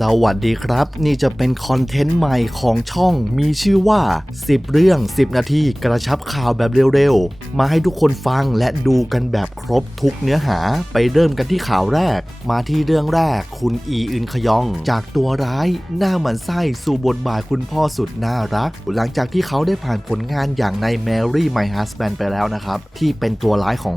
สวัสดีครับ นี่จะเป็นคอนเทนต์ใหม่ของช่อง มีชื่อว่า 10 เรื่อง 10 นาทีกระชับข่าวแบบเร็วๆ มาให้ทุกคนฟังและดูกันแบบครบทุกเนื้อหาไปเริ่มกันที่ข่าวแรก มาที่เรื่องแรก คุณอีอึนขยอง จากตัวร้ายหน้าหมันไส้สู่บทบาทคุณพ่อสุดน่ารัก หลังจากที่เขาได้ผ่านผลงานอย่างใน Mary My Husband ไปแล้วนะครับ ที่เป็นตัวร้ายของ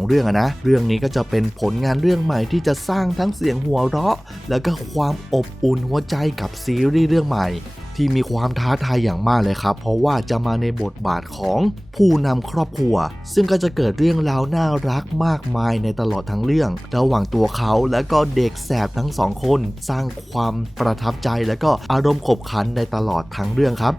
เรื่องนะ เรื่องนี้ก็จะเป็นผลงานเรื่องใหม่ที่จะสร้างทั้งเสียงหัวเราะ แล้วก็ความอบอุ่นหัวใจกับซีรีส์เรื่องใหม่ ที่มีความท้าทายอย่างมากเลยครับ เพราะว่าจะมาในบทบาทของผู้นำครอบครัว ซึ่งก็จะเกิดเรื่องราวน่ารักมากมายในตลอดทั้งเรื่อง ระหว่างตัวเขาและก็เด็กแสบทั้งสองคน สร้างความประทับใจและก็อารมณ์ขบขันในตลอดทั้งเรื่องครับ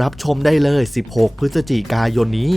รับชมได้เลย 16 พฤศจิกายนนี้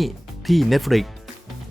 ที่ Netflix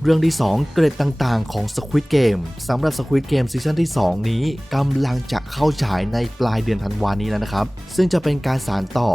เรื่องที่ 2 เกรดต่างๆ ของ Squid Game สำหรับ Squid Game ซีซั่นที่ 2 นี้กำลังจะเข้าฉายในปลายเดือนธันวานี้แล้วนะครับ ซึ่งจะเป็นการสานต่อ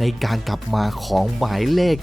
ในการกลับมาของหมายเลข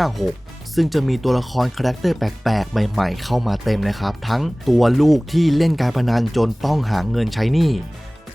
456ซึ่งจะมีตัวละครคาแรคเตอร์แปลกๆ ใหม่ๆ เข้ามาเต็มนะครับ ทั้งตัวลูกที่เล่นการพนันจนต้องหาเงินใช้หนี้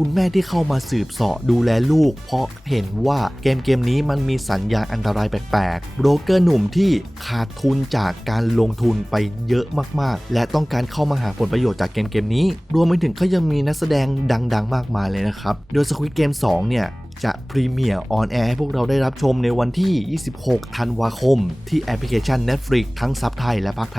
คุณแม่ที่เข้ามาสืบเสาะดูแลลูก เพราะเห็นว่าเกมเกมนี้มันมีสัญญาณอันตรายแปลกๆโบรกเกอร์หนุ่มที่ขาดทุนจากการลงทุนไปเยอะมากๆ และต้องการเข้ามาหาผลประโยชน์จากเกมเกมนี้ รวมไปถึงเขายังมีนักแสดงดังๆ มากมายเลยนะครับ โดย Squid Game 2เนี่ยจะพรีเมียร์ออนแอร์ให้พวกเราได้รับชมในวันที่ 26 ธันวาคม ที่แอปพลิเคชัน Netflix ทั้งซับไทยและภาคไท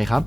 ยครับ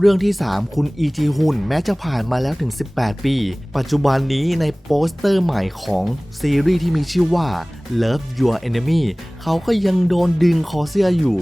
เรื่องที่ 3 คุณอีจีฮุนแม้จะผ่านมาแล้วถึง 18 ปี ปัจจุบันนี้ในโปสเตอร์ใหม่ของซีรีส์ที่มีชื่อว่า Love Your Enemy เขาก็ยังโดนดึงคอเสื้ออยู่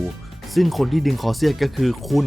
ซึ่งคนที่ดึงคอเสื้อก็คือคุณ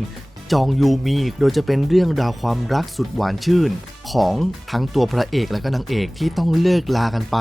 จองยูมี โดยจะเป็นเรื่องราวความรักสุดหวานชื่น ของทั้งตัวพระเอกและก็นางเอกที่ต้องเลิกลากันไป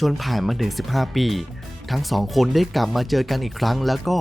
จนผ่านมาถึง 15 ปี ทั้งสองคนได้กลับมาเจอกันอีกครั้งแล้วก็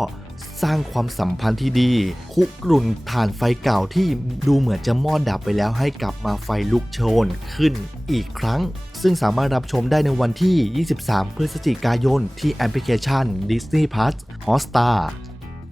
สร้างความสัมพันธ์ที่ดี คุกรุ่นถ่านไฟเก่าที่ดูเหมือนจะมอดดับไปแล้วให้กลับมาไฟลุกโชนขึ้นอีกครั้ง ซึ่งสามารถรับชมได้ในวันที่ 23 พฤศจิกายนที่แอปพลิเคชัน Disney Plus Hotstar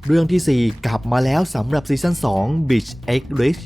เรื่องที่ 4 กลับมาแล้วสำหรับซีซั่น 2 Beach Egg Rich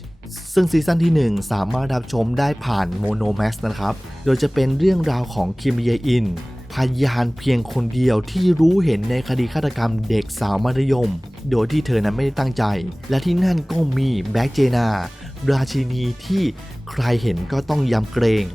ซึ่งซีซั่นที่ 1 สามารถรับชมได้ผ่าน Monomax นะครับ โดยจะเป็นเรื่องราวของคิมเยอิน ยานเพียงคนเดียวที่รู้เห็นในคดีฆาตกรรมเด็กสาวมัธยม โดยที่เธอนั้นไม่ได้ตั้งใจ และที่นั่นก็มีแบ็กเจนาราชินีที่ใครเห็นก็ต้องยำเกรง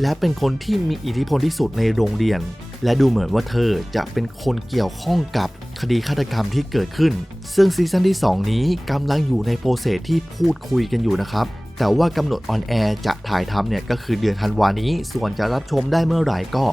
และเป็นคนที่มีอิทธิพลที่สุดในโรงเรียน และดูเหมือนว่าเธอจะเป็นคนเกี่ยวข้องกับคดีฆาตกรรมที่เกิดขึ้น ซึ่งซีซั่นที่ 2 นี้กำลังอยู่ในโปรเซสที่พูดคุยกันอยู่นะครับ แต่ว่ากำหนดออนแอร์จะถ่ายทำเนี่ยก็คือเดือนธันวานี้ ส่วนจะรับชมได้เมื่อไหร่ก็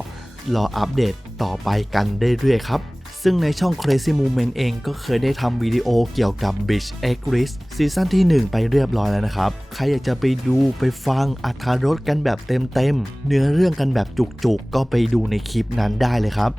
รออัปเดตต่อไปกันเรื่อยๆครับ ซึ่งในช่อง Crazy Movement เองก็เคยได้ทำวิดีโอเกี่ยวกับ Beach e g r i s ซีซั่นที่ 1 ไปเรียบร้อยแล้วนะครับ ใครอยากจะไปดูไปฟังอัธรสกันแบบเต็มๆ เนื้อเรื่องกันแบบจุกๆ ก็ไปดูในคลิปนั้นได้เลยครับ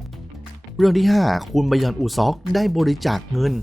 เรื่องที่ 5 คุณบยอนอูซอกได้บริจาคเงิน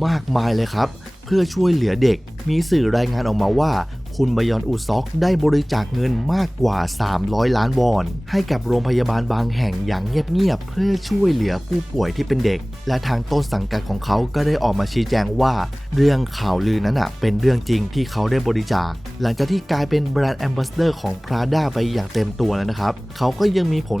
มากมายเลยครับ เพื่อช่วยเหลือเด็ก มีสื่อรายงานออกมาว่า คุณบยอนอูซอกได้บริจาคเงินมากกว่า 300 ล้านวอน ให้กับโรงพยาบาลบางแห่งอย่างเงียบๆเพื่อช่วยเหลือผู้ป่วยที่เป็นเด็ก และทางต้นสังกัดของเขาก็ได้ออกมาชี้แจงว่า เรื่องข่าวลือนั้นเป็นเรื่องจริงที่เขาได้บริจาค หลังจากที่กลายเป็นแบรนด์แอมบาสเดอร์ของ Prada ไปอย่างเต็มตัวแล้วนะครับ เขาก็ยังมีผล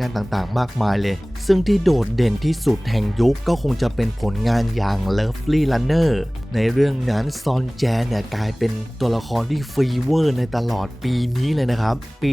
งานต่างๆ มากมายเลยซึ่งที่โดดเด่นที่สุดแห่งยุคก็คงจะเป็นผลงานอย่าง Lovely Runner ในเรื่องนั้นซอนแจเนี่ยกลายเป็นตัวละครที่ฟีเวอร์ในตลอดปีนี้เลยนะครับ ปี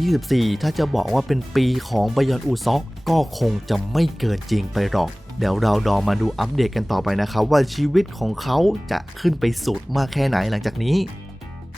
2024 ถ้าจะบอกว่าเป็นปีของบยอนอูซอกก็คงจะไม่เกินจริงไปหรอก เดี๋ยวเราดอมาดูอัปเดตกันต่อไปนะครับว่าชีวิตของเขาจะขึ้นไปสุดมากแค่ไหนหลังจากนี้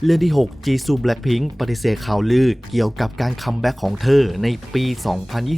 เรื่องที่ 6 จีซูแบล็คพิงปฏิเสธข่าวลือเกี่ยวกับการคัมแบ็กของเธอในปี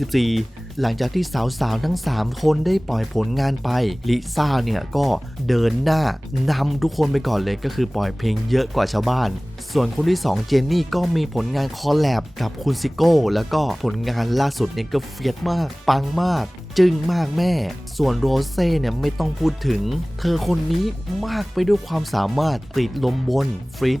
2024 หลังจากที่สาวๆทั้ง 3 คนได้ปล่อยผลงานไปลิซ่าเนี่ยก็เดินหน้านำทุกคนไปก่อนเลยก็คือปล่อยเพลงเยอะกว่าชาวบ้าน ส่วนคนที่ 2 เจนนี่ก็มีผลงานคอลแลบกับคุณซิโก้ แล้วก็ผลงานล่าสุดเนี่ยก็เฟียดมากปังมาก จึ้งมากแม่ ส่วนโรเซ่เนี่ยไม่ต้องพูดถึง เธอคนนี้มากไปด้วยความสามารถติดลมบนฟรีด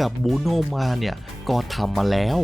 กับบูโนมาเนี่ยก็ทำมาแล้ว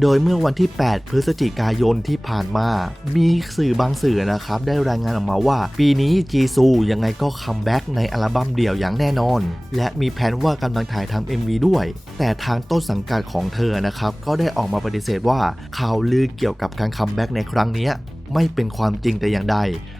โดยเมื่อวันที่ 8 พฤศจิกายนที่ผ่านมา มีสื่อบางสื่อนะครับ ได้รายงานออกมาว่า ปีนี้จีซูยังไงก็คัมแบ็กในอัลบั้มเดี่ยวอย่างแน่นอน และมีแผนว่ากำลังถ่ายทำ MV ด้วย แต่ทางต้นสังกัดของเธอนะครับ ก็ได้ออกมาปฏิเสธว่าข่าวลือเกี่ยวกับการคัมแบ็กในครั้งนี้ ไม่เป็นความจริงแต่อย่างใด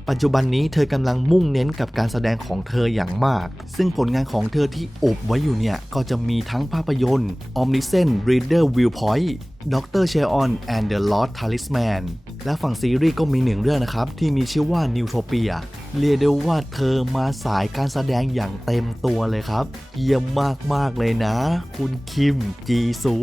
ปัจจุบันนี้เธอกำลังมุ่งเน้นกับการแสดงของเธออย่างมาก ซึ่งผลงานของเธอที่อบไว้อยู่เนี่ย ก็จะมีทั้งภาพยนตร์ Omniscient Reader Viewpoint Dr. c h e on and the Lost Talisman และฝั่งซีรีส์ก็มีหนึ่งเรื่องนะครับ ที่มีชื่อว่า Newtopia เรียกได้ว่าเธอมาสายการแสดงอย่างเต็มตัวเลยครับ เยี่ยมมาก ๆ เลยนะ คุณคิมจีซู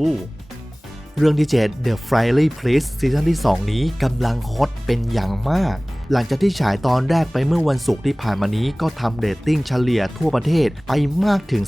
เรื่องที่ 7 The Friendly Prince ซีซั่นที่ 2 นี้กำลังฮอตเป็นอย่างมาก หลังจากที่ฉายตอนแรกไปเมื่อวันศุกร์ที่ผ่านมานี้ก็ทำเรตติ้งเฉลี่ยทั่วประเทศไปมากถึง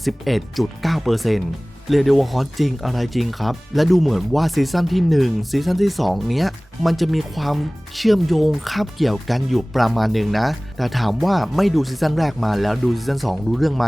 11.9%เรียกได้ว่าฮอตจริงอะไรจริงครับ และดูเหมือนว่าซีซั่นที่ 1 ซีซั่นที่ 2 เนี้ยมันจะมีความเชื่อมโยงคาบเกี่ยวกันอยู่ประมาณหนึ่งนะ แต่ถามว่าไม่ดูซีซั่นแรกมาแล้วดูซีซั่น2รู้เรื่องไหม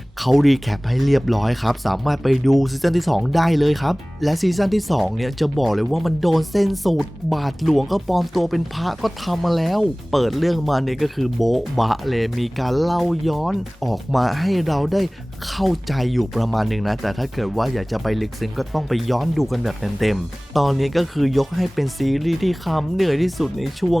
เขารีแคปให้เรียบร้อยครับ สามารถไปดูซีซั่นที่ 2 ได้เลยครับ และซีซั่นที่2เนี่ยจะบอกเลยว่ามันโดนเส้นสูตร บาทหลวงก็ปลอมตัวเป็นพระก็ทำมาแล้ว เปิดเรื่องมาเนี่ยก็คือโบ๊ะบะเลยมีการเล่าย้อนออกมาให้เราได้เข้าใจอยู่ประมาณหนึ่งนะ แต่ถ้าเกิดว่าอยากจะไปลึกซึ้งก็ต้องไปย้อนดูกันแบบเต็มๆ ตอนนี้ก็คือยกให้เป็นซีรีส์ที่คำเหนื่อยที่สุดในช่วง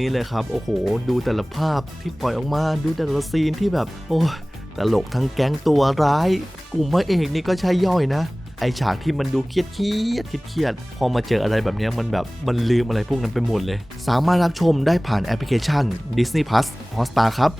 นี้เลยครับ โอ้โห ดูแต่ละภาพที่ปล่อยออกมาดูแต่ละซีนที่แบบ โอ้ยตลกทั้งแก๊งตัวร้าย กลุ่มพระเอกนี่ก็ใช่ย่อยนะไอฉากที่มันดูเครียดเครียดเครียดพอมาเจออะไรแบบนี้มันแบบมันลืมอะไรพวกนั้นไปหมดเลย สามารถรับชมได้ผ่านแอปพลิเคชัน Disney Plus Hotstar ครับ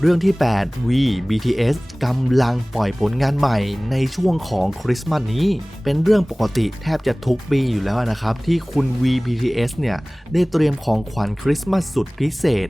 เรื่องที่ 8 V BTS กำลังปล่อยผลงานใหม่ในช่วงของคริสต์มาสนี้ เป็นเรื่องปกติแทบจะทุกปีอยู่แล้วนะครับ ที่คุณ V BTS เนี่ย ได้เตรียมของขวัญคริสต์มาสสุดพิเศษ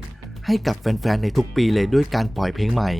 ให้กับแฟนๆในทุกปีเลยด้วยการปล่อยเพลงใหม่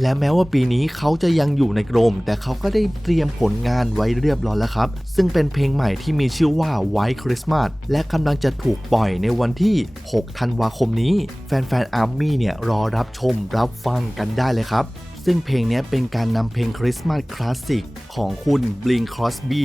และแม้ว่าปีนี้เขาจะยังอยู่ในกรม แต่เขาก็ได้เตรียมผลงานไว้เรียบร้อยแล้วครับ ซึ่งเป็นเพลงใหม่ที่มีชื่อว่า White Christmas และกำลังจะถูกปล่อยในวันที่ 6 ธันวาคมนี้ แฟนๆอาร์มี่เนี่ยรอรับชมรับฟังกันได้เลยครับ ซึ่งเพลงนี้เป็นการนำเพลงคริสต์มาสคลาสสิกของคุณ Bling Crosby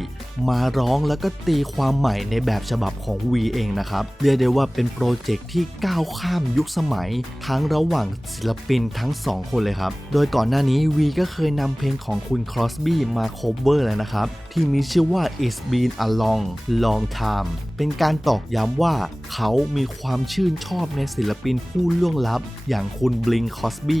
มาร้องแล้วก็ตีความใหม่ในแบบฉบับของ V เองนะครับ เรียกได้ว่าเป็นโปรเจกต์ที่ก้าวข้ามยุคสมัย ทั้งระหว่างศิลปินทั้งสองคนเลยครับ โดยก่อนหน้านี้ V ก็เคยนำเพลงของคุณ Crosby มาโคเวอร์แล้วนะครับ ที่มีชื่อว่า It's been a long long time เป็นการตอกย้ำว่าเขามีความชื่นชอบในศิลปินผู้ล่วงลับ อย่างคุณ Bling Crosby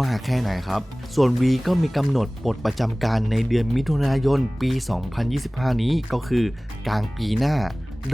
มากแค่ไหนครับ ส่วน V ก็มีกำหนดปลดประจำการในเดือนมิถุนายนปี 2025 นี้ก็คือกลางปีหน้า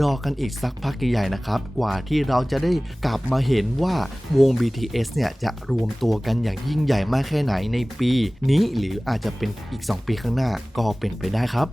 รอกันอีกสักพักใหญ่ๆนะครับ กว่าที่เราจะได้กลับมาเห็นว่าวง BTS เนี่ยจะรวมตัวกันอย่างยิ่งใหญ่มากแค่ไหนในปีนี้หรืออาจจะเป็นอีก 2 ปีข้างหน้าก็เป็นไปได้ครับ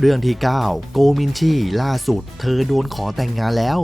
เรื่องที่ 9 โกมินชีล่าสุด เธอโดนขอแต่งงานแล้ว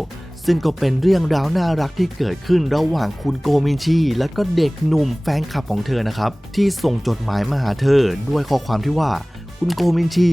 ซึ่งก็เป็นเรื่องราวน่ารักที่เกิดขึ้นระหว่างคุณโกมินชี และก็เด็กหนุ่มแฟนคลับของเธอนะครับ ที่ส่งจดหมายมาหาเธอด้วยข้อความที่ว่า คุณโกมินชี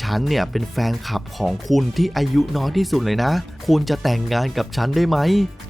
ฉันเนี่ยเป็นแฟนคลับของคุณที่อายุน้อยที่สุดเลยนะ คุณจะแต่งงานกับฉันได้ไหม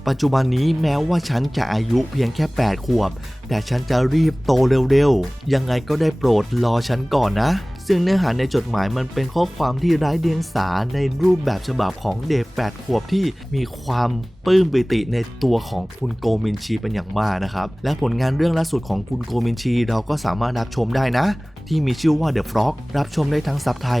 ปัจจุบันนี้แม้ว่าฉันจะอายุเพียงแค่ 8 ขวบ แต่ฉันจะรีบโตเร็วๆ ยังไงก็ได้โปรดรอฉันก่อนนะ ซึ่งเนื้อหาในจดหมายมันเป็นข้อความที่ไร้เดียงสาในรูปแบบฉบับของเด็ก8ขวบที่มีความปลื้มปิติในตัวของคุณโกมินชีเป็นอย่างมากนะครับ และผลงานเรื่องล่าสุดของคุณโกมินชีเราก็สามารถรับชมได้นะ ที่มีชื่อว่า The Frog รับชมได้ทั้งซับไทย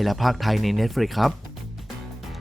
และภาคไทยใน Netflix ครับ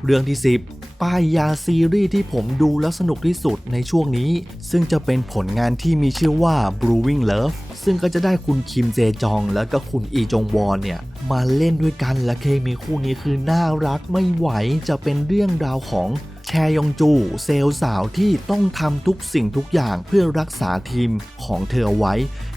เรื่องที่ 10 ป้ายยาซีรีส์ที่ผมดูแล้วสนุกที่สุดในช่วงนี้ ซึ่งจะเป็นผลงานที่มีชื่อว่า Brewing Love ซึ่งก็จะได้คุณคิมเจจอง และก็คุณอีจงวอนเนี่ย มาเล่นด้วยกันและเคมีคู่นี้คือน่ารักไม่ไหวจะเป็นเรื่องราวของ ชยองจูเซลล์สาวที่ต้องทำทุกสิ่งทุกอย่างเพื่อรักษาทีมของเธอไว้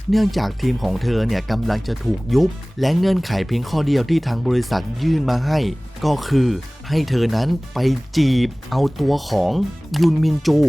เนื่องจากทีมของเธอเนี่ยกำลังจะถูกยุบ และเงื่อนไขเพียงข้อเดียวที่ทางบริษัทยื่นมาให้ ก็คือให้เธอนั้นไปจีบเอาตัวของยุนมินจู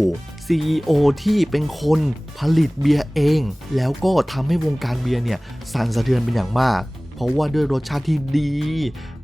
CEO ที่เป็นคนผลิตเบียร์เอง แล้วก็ทำให้วงการเบียร์เนี่ยสั่นสะเทือนเป็นอย่างมาก เพราะว่าด้วยรสชาติที่ดี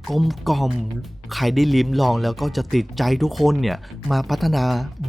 กลมกล่อมใครได้ลิ้มลองแล้วก็จะติดใจทุกคนเนี่ยมาพัฒนา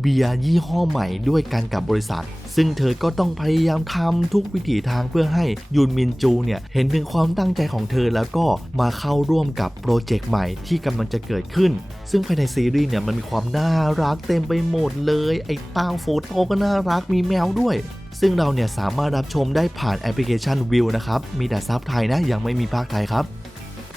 เบียร์ยี่ห้อใหม่ด้วยกันกับบริษัท ซึ่งเธอก็ต้องพยายามทำทุกวิถีทางเพื่อให้ยุนมินจูเนี่ยเห็นถึงความตั้งใจของเธอแล้วก็มาเข้าร่วมกับโปรเจกต์ใหม่ที่กำลังจะเกิดขึ้น ซึ่งภายในซีรีส์เนี่ยมันมีความน่ารักเต็มไปหมดเลย ไอ้ต้าโฟโต้ก็น่ารักมีแมวด้วยซึ่งเราเนี่ยสามารถรับชมได้ผ่านแอปพลิเคชันวิวนะครับ มีแต่ซับไทยนะ ยังไม่มีภาคไทยครับ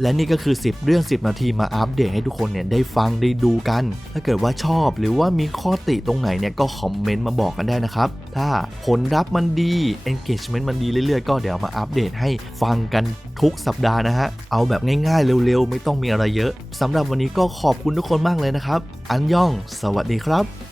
และนี่ก็คือ 10 เรื่อง 10 นาทีมาอัปเดตให้ทุกคนเนี่ยได้ฟังได้ดูกัน ถ้าเกิดว่าชอบหรือว่ามีข้อติตรงไหนเนี่ยก็คอมเมนต์มาบอกกันได้นะครับ ถ้าผลลัพธ์มันดี engagement มันดีเรื่อยๆ ก็เดี๋ยวมาอัปเดตให้ฟังกันทุกสัปดาห์นะฮะ เอาแบบง่ายๆ เร็วๆ ไม่ต้องมีอะไรเยอะสำหรับวันนี้ก็ขอบคุณทุกคนมากเลยนะครับ อันย่อง สวัสดีครับ